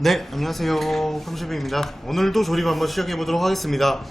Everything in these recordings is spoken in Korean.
네, 안녕하세요. 팜쉐입니다 오늘도 조립 한번 시작해 보도록 하겠습니다.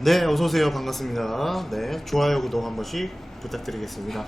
네, 어서오세요. 반갑습니다. 네, 좋아요, 구독 한 번씩 부탁드리겠습니다.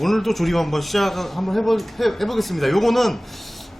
오늘도 조립 한번 시작 한번 해보, 해, 해보겠습니다. 요거는,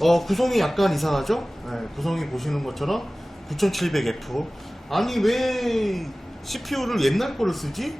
어, 구성이 약간 이상하죠? 네, 구성이 보시는 것처럼 9700F. 아니, 왜 CPU를 옛날 거를 쓰지?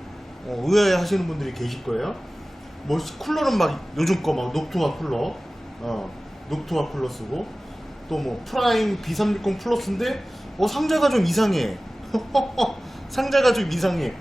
어, 의아해 하시는 분들이 계실 거예요. 뭐, 쿨러는 막, 요즘 거 막, 녹투마 쿨러. 어, 녹투마 쿨러 쓰고. 또 뭐, 프라임 B360 플러스인데, 어, 상자가 좀 이상해. 상자가 좀 이상해.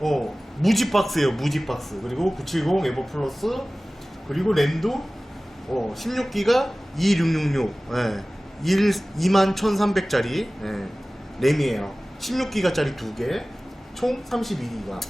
어, 무지 박스예요, 무지 박스. 그리고 970 에버 플러스, 그리고 램도, 어, 16기가 2666, 예, 1, 21,300짜리, 예, 램이에요. 16기가짜리 두 개, 총 32기가.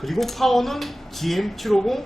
그리고 파워는 GM750,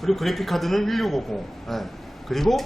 그리고 그래픽카드는 1650, 예, 그리고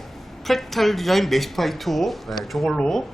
프랙탈 디자인 메시파이 2, 예, 저걸로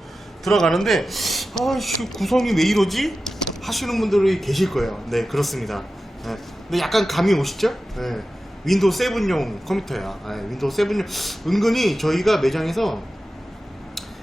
들어가는데, 아씨, 구성이 왜 이러지? 하시는 분들이 계실 거예요. 네, 그렇습니다. 예, 근데 약간 감이 오시죠? 예, 윈도우 7용 컴퓨터야. 예, 윈도우 7용. 은근히 저희가 매장에서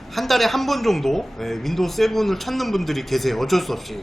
한 달에 한 번 정도 예, 윈도우 7을 찾는 분들이 계세요. 어쩔 수 없이.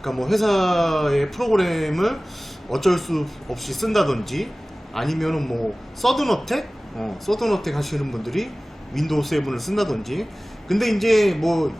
그러니까 뭐 회사의 프로그램을 어쩔 수 없이 쓴다든지 아니면은 뭐 서든어택, 어, 서든어택 하시는 분들이 윈도우 7을 쓴다든지. 근데 이제 뭐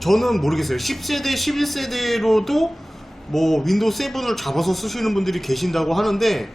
저는 모르겠어요. 10세대, 11세대로도 뭐 윈도우 7을 잡아서 쓰시는 분들이 계신다고 하는데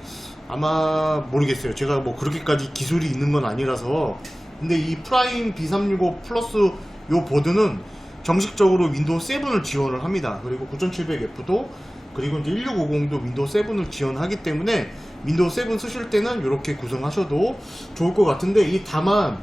아마 모르겠어요. 제가 뭐 그렇게까지 기술이 있는 건 아니라서. 근데 이 프라임 B365 플러스 요 보드는 정식적으로 윈도우 7을 지원을 합니다. 그리고 9700F도 그리고 이제 1650도 윈도우 7을 지원하기 때문에 윈도우 7 쓰실 때는 이렇게 구성하셔도 좋을 것 같은데 이 다만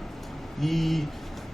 이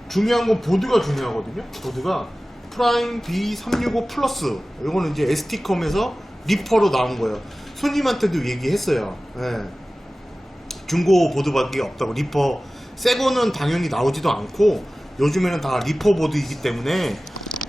중요한 건 보드가 중요하거든요. 보드가 프라임 B365 플러스 이거는 이제 ST컴에서 리퍼로 나온 거예요. 손님한테도 얘기했어요. 예. 중고 보드밖에 없다고 리퍼 새 거는 당연히 나오지도 않고 요즘에는 다 리퍼 보드이기 때문에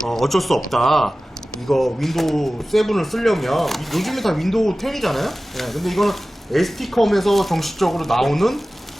어, 쩔수 없다. 이거 윈도우 7을 쓰려면 이- 요즘에 다 윈도우 10이잖아요. 예, 근데 이거는 ST컴에서 정식적으로 나오는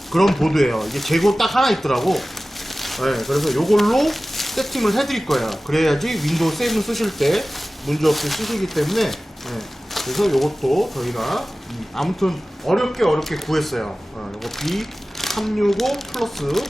그런 보드예요. 이게 재고 딱 하나 있더라고. 네, 그래서 요걸로 세팅을 해드릴 거예요. 그래야지 윈도우 7 쓰실 때 문제없이 쓰시기 때문에 네, 그래서 요것도 저희가 음, 아무튼 어렵게 어렵게 구했어요. 어, 요거 B365 플러스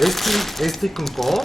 ST, ST큰 거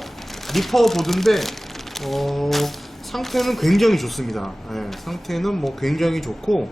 리퍼 보드인데 어, 상태는 굉장히 좋습니다. 네, 상태는 뭐 굉장히 좋고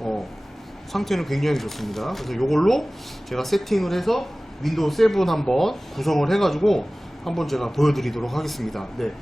어, 상태는 굉장히 좋습니다. 그래서 요걸로 제가 세팅을 해서 윈도우 7 한번 구성을 해가지고 한번 제가 보여드리도록 하겠습니다. 네.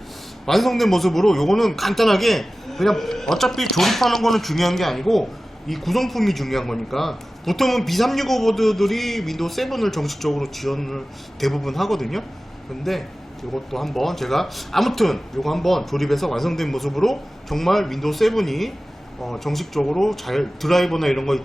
완성된 모습으로 요거는 간단하게 그냥 어차피 조립하는 거는 중요한 게 아니고 이 구성품이 중요한 거니까 보통은 B365 보드들이 윈도우 7을 정식적으로 지원을 대부분 하거든요. 근데 이것도 한번 제가 아무튼 요거 한번 조립해서 완성된 모습으로 정말 윈도우 7이 어, 정식적으로 잘 드라이버나 이런 거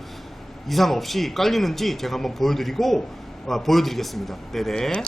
이상 없이 깔리는지 제가 한번 보여드리고 아, 보여드리겠습니다. 네네.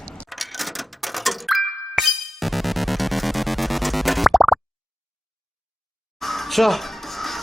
자,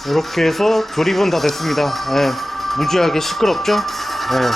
이렇게 해서 조립은 다 됐습니다. 예, 무지하게 시끄럽죠? 예.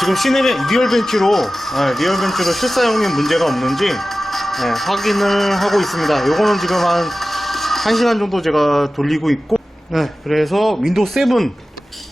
지금 시내에 리얼벤치로 예, 리얼벤치로 실사용에 문제가 없는지 예, 확인을 하고 있습니다. 요거는 지금 한 1시간 정도 제가 돌리고 있고 네, 그래서 윈도우 7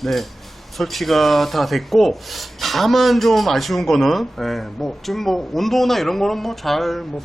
네, 설치가 다 됐고 다만 좀 아쉬운 거는 예, 뭐 지금 뭐 온도나 이런 거는 뭐 잘 뭐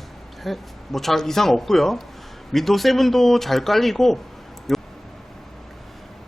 뭐 잘 이상 없고요. 윈도우 7도 잘 깔리고 요-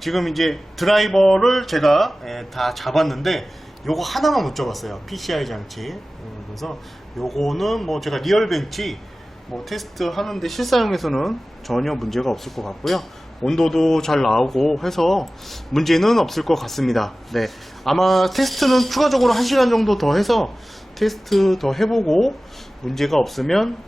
지금 이제 드라이버를 제가 예, 다 잡았는데 요거 하나만 못 잡았어요. PCI 장치. 음, 그래서 요거는 뭐 제가 리얼벤치 뭐 테스트 하는데 실사용에서는 전혀 문제가 없을 것 같고요. 온도도 잘 나오고 해서 문제는 없을 것 같습니다. 네. 아마 테스트는 추가적으로 1시간 정도 더 해서 테스트 더 해보고 문제가 없으면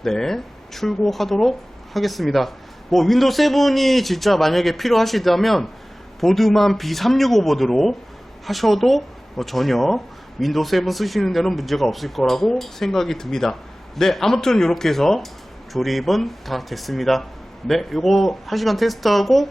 네. 출고하도록 하겠습니다. 뭐 윈도우 7이 진짜 만약에 필요하시다면 보드만 B365 보드로 하셔도 뭐 전혀 윈도우 7 쓰시는 데는 문제가 없을 거라고 생각이 듭니다. 네, 아무튼 이렇게 해서 조립은 다 됐습니다. 네, 이거 1시간 테스트하고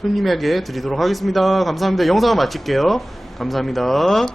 손님에게 드리도록 하겠습니다. 감사합니다. 영상을 마칠게요. 감사합니다.